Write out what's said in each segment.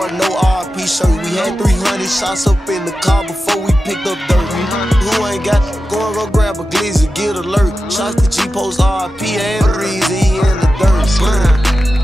want no RP shirt. We had 300 shots up in the car before we picked up dirt. Who ain't got go and go grab a glizzy, get alert. Shots to G Post RP and Breezy in the dirt. Brr,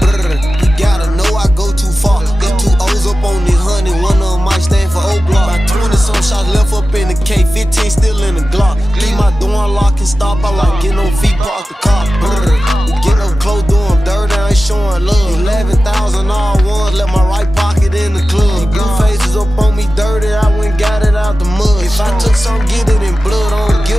brr. You gotta know I go too far. Got two O's up on this honey, one of them might stand for O block. By 20 some shots left up in the K, 15 still in the Glock. Leave my door unlocked and stop. I like getting on feet, park the car. Brr. Get no clothes doing dirt, I ain't showing love. 11,000 all.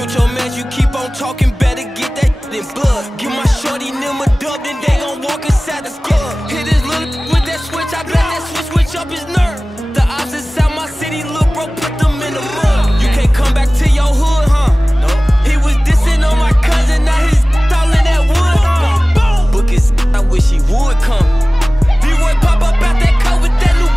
Killed your man, you keep on talking, better get that in blood.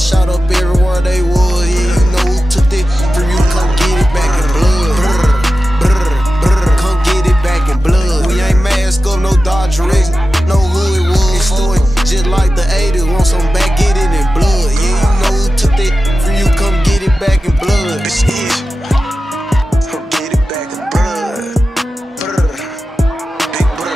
shot up everywhere they was. Yeah, you know who took it from you. Come get it back in blood. Brr, brr, brr. Come get it back in blood. We ain't mask up, no Dodger Know who it was. Just like the 80s. Want some back